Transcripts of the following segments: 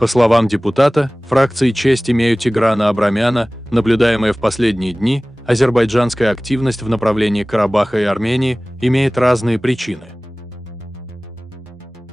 По словам депутата, фракции «Честь» имеют Тиграна Абрамяна, наблюдаемая в последние дни, азербайджанская активность в направлении Карабаха и Армении имеет разные причины.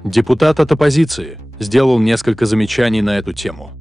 Депутат от оппозиции сделал несколько замечаний на эту тему.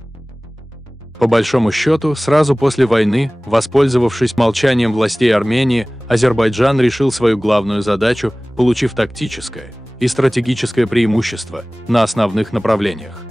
По большому счету, сразу после войны, воспользовавшись молчанием властей Армении, Азербайджан решил свою главную задачу, получив тактическое и стратегическое преимущество на основных направлениях.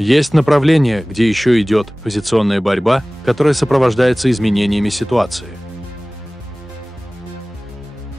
Есть направление, где еще идет позиционная борьба, которая сопровождается изменениями ситуации –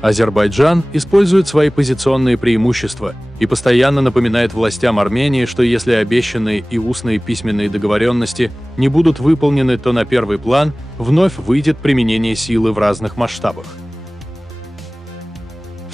Азербайджан использует свои позиционные преимущества и постоянно напоминает властям Армении, что если обещанные и устные письменные договоренности не будут выполнены, то на первый план вновь выйдет применение силы в разных масштабах.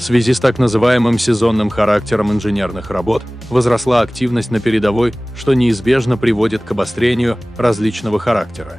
Связи с так называемым сезонным характером инженерных работ возросла активность на передовой, что неизбежно приводит к обострению различного характера.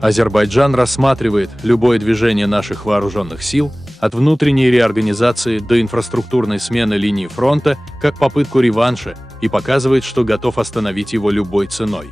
Азербайджан рассматривает любое движение наших вооруженных сил от внутренней реорганизации до инфраструктурной смены линии фронта как попытку реванша и показывает, что готов остановить его любой ценой.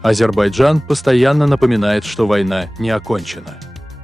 Азербайджан постоянно напоминает, что война не окончена.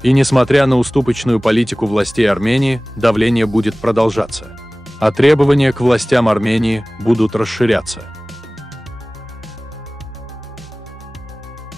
И несмотря на уступочную политику властей Армении, давление будет продолжаться. А требования к властям Армении будут расширяться.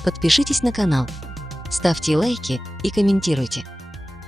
подпишитесь на канал, ставьте лайки и комментируйте.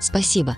Спасибо!